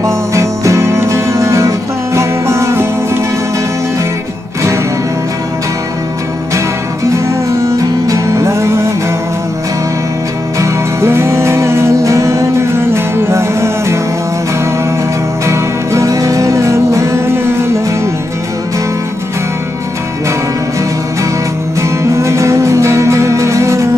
mom.